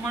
तो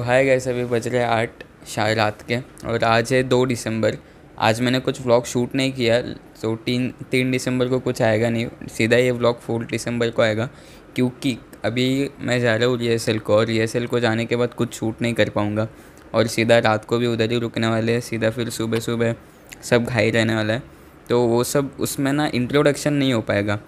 हाय गए अभी बज रहे आठ, शायद रात के। और आज है दो दिसंबर। आज मैंने कुछ व्लॉग शूट नहीं किया तो तीन तीन दिसंबर को कुछ आएगा नहीं। सीधा ये व्लॉग फोर दिसंबर को आएगा, क्योंकि अभी मैं जा रहा हूँ रिहर्सल को और रिहर्सल को जाने के बाद कुछ शूट नहीं कर पाऊँगा। और सीधा रात को भी उधर ही रुकने वाले हैं, सीधा फिर सुबह सुबह सब घाई रहने वाला है। तो वो सब उसमें ना इंट्रोडक्शन नहीं हो पाएगा।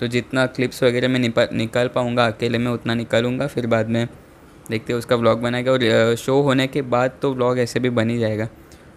तो जितना क्लिप्स वगैरह मैं निकाल पाऊँगा, अकेले में उतना निकालूँगा, फिर बाद में देखते उसका व्लॉग बनाएगा। और शो होने के बाद तो व्लॉग ऐसे भी बन ही जाएगा।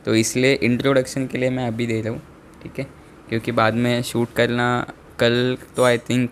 तो इसलिए इंट्रोडक्शन के लिए मैं अभी दे रहा हूँ, ठीक है? क्योंकि बाद में शूट करना, कल तो आई थिंक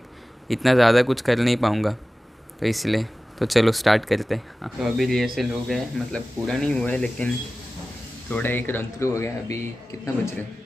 इतना ज़्यादा कुछ कर नहीं पाऊँगा। तो इसलिए तो चलो स्टार्ट करते हैं। हाँ। तो अभी रिहर्सल हो गया है मतलब पूरा नहीं हुआ है लेकिन थोड़ा एक रन थ्रू हो गया अभी कितना बज रहा है?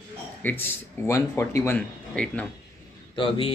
It's one forty one right now तो अभी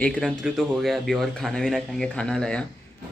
एक रन थ्रू तो हो गया अभी और खाना भी ना खाएँगे खाना लाया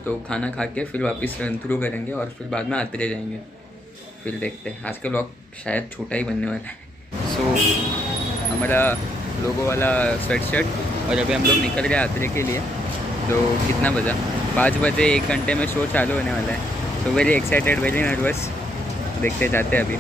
तो खाना खा के फिर वापस रन थ्रू करेंगे और फिर बाद में आते रह जाएँगे। फिर देखते हैं। आज का ब्लॉग शायद छोटा ही बनने वाला है। सो so, हमारा लोगों वाला स्वेट शर्ट और अभी हम लोग निकल गए आतरे के लिए। तो कितना बजा? पाँच बजे एक घंटे में शो चालू होने वाला है। तो वेरी एक्साइटेड वेरी नर्वस देखते जाते अभी।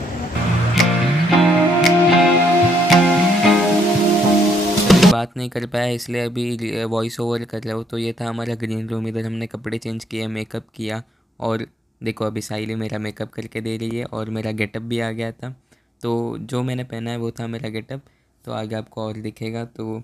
बात नहीं कर पाया, इसलिए अभी वॉइस ओवर कर रहा हूँ। तो ये था हमारा ग्रीन रूम इधर हमने कपड़े चेंज किए मेकअप किया और देखो अभी साइली मेरा मेकअप करके दे रही है और मेरा गेटअप भी आ गया था। तो जो मैंने पहना है वो था मेरा गेटअप तो आगे आपको और दिखेगा। तो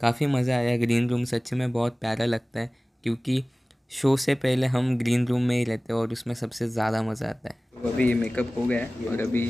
काफ़ी मज़ा आया ग्रीन रूम सच में बहुत प्यारा लगता है, क्योंकि शो से पहले हम ग्रीन रूम में ही रहते हैं और उसमें सबसे ज़्यादा मज़ा आता है। तो अभी ये मेकअप हो गया है और अभी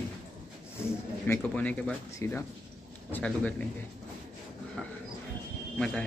मेकअप होने के बाद सीधा चालू कर लेंगे। हाँ मज़ा आ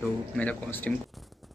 तो मेरा कॉस्ट्यूम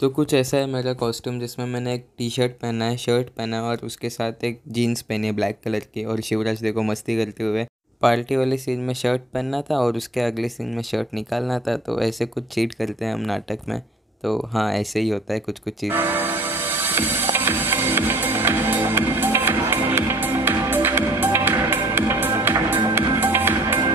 तो कुछ ऐसा है मेरा कॉस्ट्यूम जिसमें मैंने एक टी शर्ट पहना है शर्ट पहना है और उसके साथ एक जीन्स पहनी है ब्लैक कलर की और शिवराज देखो मस्ती करते हुए। पार्टी वाले सीन में शर्ट पहनना था और उसके अगले सीन में शर्ट निकालना था तो ऐसे कुछ चीट करते हैं हम नाटक में। तो हाँ ऐसे ही होता है कुछ कुछ चीज़।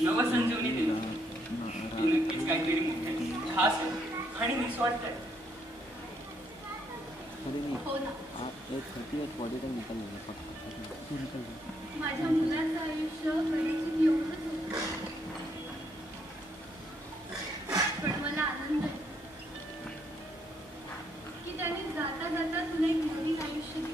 नवसंजीवनी दिलं हे नक्कीच काहीतरी मोठं खास आहे आणि निस्वार्थ आहे हो ना एक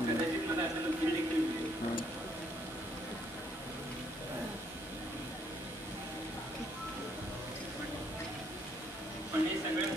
पण हे सगळं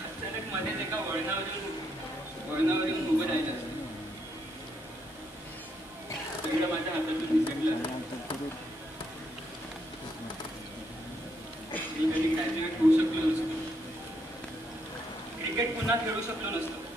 अचानक मध्येच एका वळणावर येऊन वळणावर येऊन उभं राहिलं सगळं माझ्या हातातून निसटलं मी कधी ग्रॅज्युएट होऊ शकलो नसतो क्रिकेट पुन्हा खेळू शकलो नसतो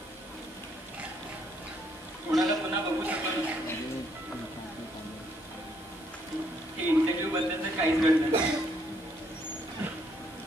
काहीच घडलं नाही.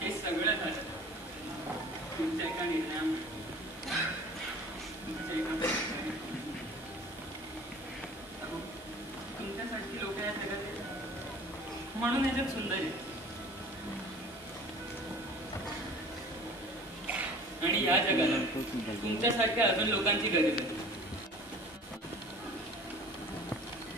हे सगळं झालं तुमच्यासारखी लोक या जगात म्हणून याच्यात सुंदर आहे आणि या जगाला तुमच्यासारख्या अजून लोकांची गरज आहे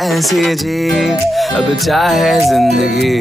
ऐसी जीत अब चाहे ज़िंदगी।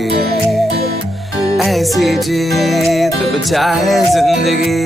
ऐसी जीत अब चाहे ज़िंदगी।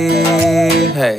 है।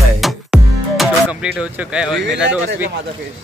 है। कंप्लीट हो चुका है और मेरा दोस्त भी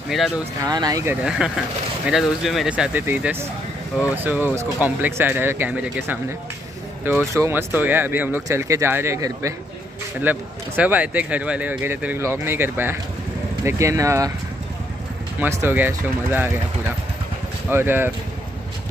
मेरा दोस्त हाँ नहीं कर। रहा मेरा दोस्त भी मेरे साथ है तेजस। ओ सो उसको कॉम्प्लेक्स आ रहा है कैमरे के सामने। तो शो मस्त हो गया। अभी हम लोग चल के जा रहे हैं घर पे। मतलब सब आए थे घर वाले वगैरह तो व्लॉग नहीं कर पाया। लेकिन अ, मस्त हो गया शो मज़ा आ गया पूरा। और अ,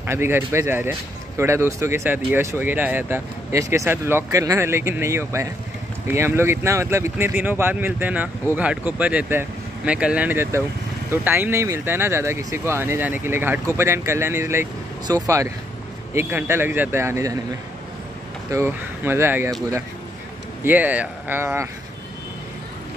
अभी घर पे जा रहे हैं। थोड़ा दोस्तों के साथ यश वगैरह आया था। यश के साथ व्लॉग करना था लेकिन नहीं हो पाया। क्योंकि हम लोग इतना मतलब इतने दिनों बाद मिलते हैं ना वो घाट कोपर रहता है। मैं कल्याण रहता हूँ। तो टाइम नहीं मिलता है ना ज़्यादा किसी को आने जाने के लिए। Ghatkopar and Kalyan is like so far एक घंटा लग जाता है आने जाने में। तो मज़ा आ गया पूरा। ये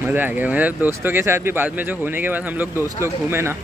मज़ा आ गया। मतलब दोस्तों के साथ भी बाद में जो होने के बाद हम लोग दोस्त लोग घूमे ना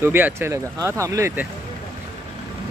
तो भी अच्छा लगा। हाँ थाम लो इतने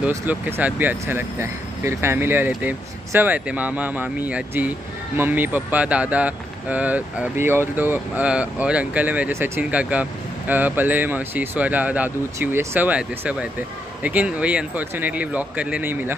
दोस्त लोग के साथ भी अच्छा लगता है। फिर फैमिली वाले थे सब आए थे, मामा, मामी अज्जी मम्मी पापा दादा अभी और दो और अंकल है मेरे, सचिन काका पल्लवी मौसी स्वरा, दादू चिव ये सब आए थे, सब आए थे। लेकिन वही अनफॉर्चुनेटली ब्लॉग करने नहीं मिला।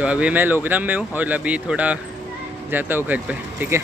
तो अभी मैं लोग्राम में हूँ और अभी थोड़ा जाता हूँ घर पे, ठीक है?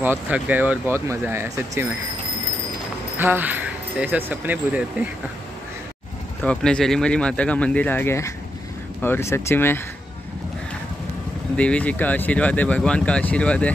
बहुत थक गए और बहुत मज़ा आया सच्ची में। हाँ ऐसा सपने पूरे थे तो अपने जरीमरी माता का मंदिर आ गया और सच्ची में देवी जी का आशीर्वाद है, भगवान का आशीर्वाद है।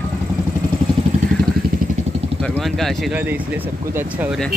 भगवान का आशीर्वाद है, इसलिए सब कुछ अच्छा हो रहा है।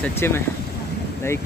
सच्चे में लाइक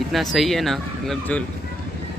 इतना सही है ना मतलब जो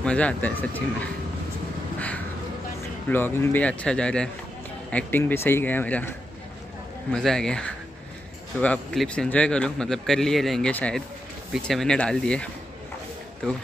मज़ा आता है सच्ची में। ब्लॉगिंग भी अच्छा जा रहा है। एक्टिंग भी सही गया मेरा। मज़ा आ गया। तो आप क्लिप्स एंजॉय करो मतलब कर लिए रहेंगे शायद। पीछे मैंने डाल दिए। तो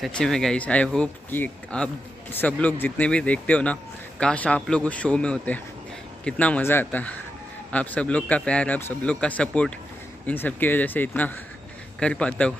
सच्ची में गाइस आई होप कि आप सब लोग जितने भी देखते हो ना, काश आप लोग उस शो में होते। कितना मज़ा आता। आप सब लोग का प्यार, आप सब लोग का सपोर्ट इन सब की वजह से इतना कर पाता हूँ।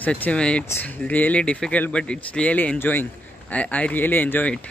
सच्ची में it's really difficult but it's really enjoying I I really enjoy it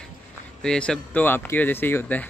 तो ये सब तो आपकी वजह से ही होता है।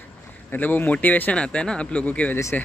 मतलब वो मोटिवेशन आता है ना आप लोगों की वजह से।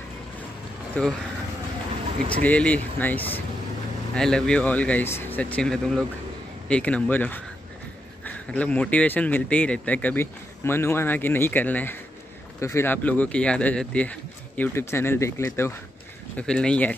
तो it's really nice I love you all guys सच्ची में तुम लोग एक नंबर हो। मतलब मोटिवेशन मिलते ही रहता है। कभी मन हुआ ना कि नहीं करना है तो फिर आप लोगों की याद आ जाती है। यूट्यूब चैनल देख लेते हो तो फिर नहीं यार।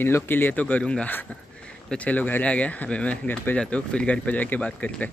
इन लोग के लिए तो करूँगा। तो चलो घर आ गया। अभी मैं घर पे जाता हूँ, फिर घर पे जाके बात करते हैं।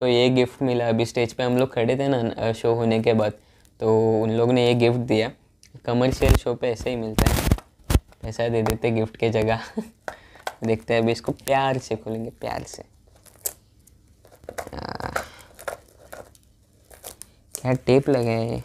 तो ये गिफ्ट मिला। अभी स्टेज पे हम लोग खड़े थे ना शो होने के बाद तो उन लोग ने ये गिफ्ट दिया। कमर्शियल शो पे ऐसे ही मिलता है। पैसा दे देते गिफ्ट के जगह। देखते हैं अभी इसको प्यार से खोलेंगे, प्यार से। क्या टेप लगे है ये?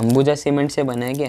अंबुजा सीमेंट से बना है क्या?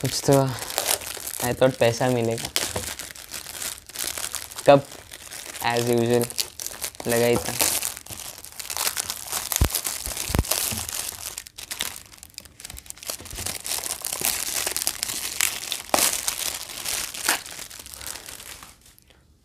कुछ तो आई थॉट पैसा मिलेगा। कब? एज यूजल लगा ही था।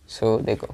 सो so, देखो।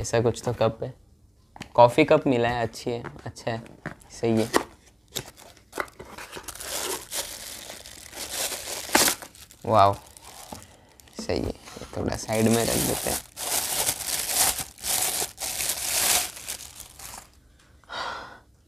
ऐसा कुछ तो कप है। कॉफ़ी कप मिला है अच्छी है अच्छा है सही है। वाओ। सही है थोड़ा साइड में रख देते हैं।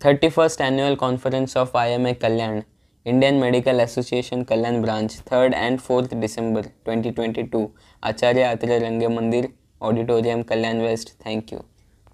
Thirty first annual conference of I M A Kalyan Indian Medical Association Kalyan branch third and fourth December 2022 Acharya Atre Rang Mandir auditorium Kalyan west thank you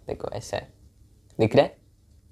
देखो ऐसा है। दिख रहा है?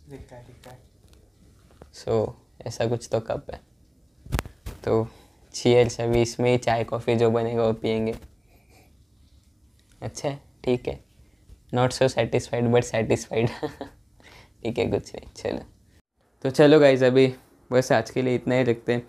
दिखता है दिखता है। सो ऐसा कुछ तो कप है? तो चीयर्स अभी इसमें ही चाय कॉफ़ी जो बनेगा वो पियेंगे अच्छा ठीक है। Not so satisfied but satisfied ठीक है कुछ नहीं चलो। तो चलो गाइज़ अभी बस आज के लिए इतना ही रखते हैं।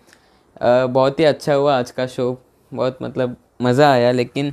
अ, बहुत ही अच्छा हुआ आज का शो बहुत मतलब मज़ा आया लेकिन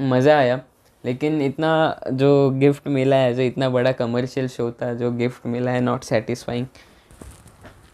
मज़ा आया। लेकिन इतना जो गिफ्ट मिला है जो इतना बड़ा कमर्शियल शो था जो गिफ्ट मिला है नॉट सेटिस्फाइंग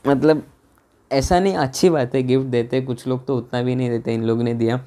मतलब ऐसा नहीं, अच्छी बात है, गिफ्ट देते कुछ लोग तो उतना भी नहीं देते, इन लोग ने दिया।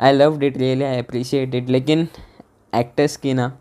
I love it really I appreciate it लेकिन एक्टर्स की ना,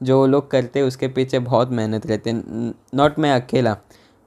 जो लोग करते उसके पीछे बहुत मेहनत रहते नॉट मैं अकेला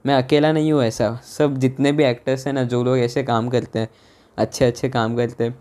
मैं अकेला नहीं हूँ ऐसा। सब जितने भी एक्टर्स हैं ना, जो लोग ऐसे काम करते हैं अच्छे अच्छे काम करते हैं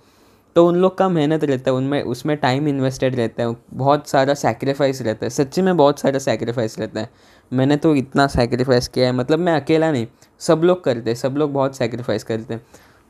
तो उन लोग का मेहनत रहता है, उनमें, उसमें टाइम इन्वेस्टेड रहता है, बहुत सारा सेक्रीफाइस रहता है, सच्ची में बहुत सारा सेक्रीफाइस रहता है। मैंने तो इतना सेक्रीफाइस किया है मतलब मैं अकेला नहीं, सब लोग करते सब लोग बहुत सेक्रीफाइस करते हैं।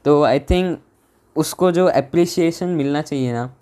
तो आई थिंक उसको जो अप्रिसिएशन मिलना चाहिए ना,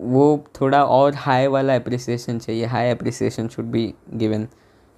वो थोड़ा और हाई वाला अप्रिसिएशन चाहिए high appreciation should be given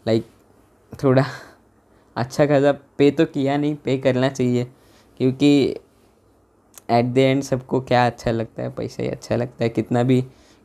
like थोड़ा अच्छा खासा पे तो किया नहीं पे करना चाहिए, क्योंकि एट द एंड सबको क्या अच्छा लगता है, पैसा ही अच्छा लगता है। कितना भी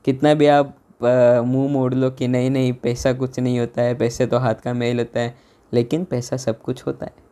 कितना भी आप मुँह मोड़ लो कि नहीं नहीं, पैसा कुछ नहीं होता है, पैसे तो हाथ का मेल होता है, लेकिन पैसा सब कुछ होता है।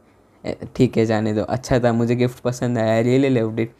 ठीक है, जाने दो। अच्छा था, मुझे गिफ्ट पसंद आया रियली लव्ड इट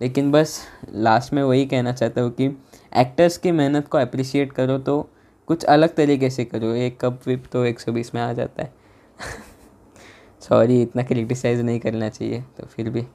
लेकिन बस लास्ट में वही कहना चाहता हूँ कि एक्टर्स की मेहनत को अप्रिशिएट करो तो कुछ अलग तरीके से करो। एक कप विप तो एक सौ बीस में आ जाता है। सॉरी इतना क्रिटिसाइज़ नहीं करना चाहिए तो फिर भी।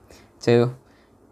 चलो।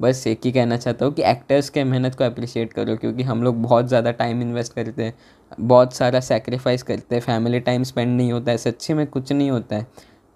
बस एक ही कहना चाहता हूँ कि एक्टर्स के मेहनत को अप्रिशिएट करो, क्योंकि हम लोग बहुत ज़्यादा टाइम इन्वेस्ट करते हैं। बहुत सारा सेक्रीफाइस करते हैं। फैमिली टाइम स्पेंड नहीं होता है। सच्ची में कुछ नहीं होता है।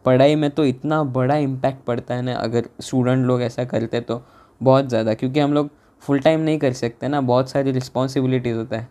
पढ़ाई में तो इतना बड़ा इम्पैक्ट पड़ता है ना, अगर स्टूडेंट लोग ऐसा करते तो बहुत ज़्यादा, क्योंकि हम लोग फुल टाइम नहीं कर सकते ना। बहुत सारी रिस्पॉन्सिबिलिटीज़ होता है।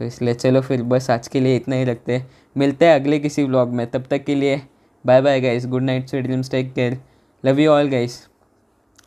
तो इसलिए चलो फिर बस आज के लिए इतना ही रखते हैं। मिलते हैं अगले किसी व्लॉग में। तब तक के लिए bye bye guys good night sweet dreams take care love you all guys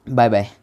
bye bye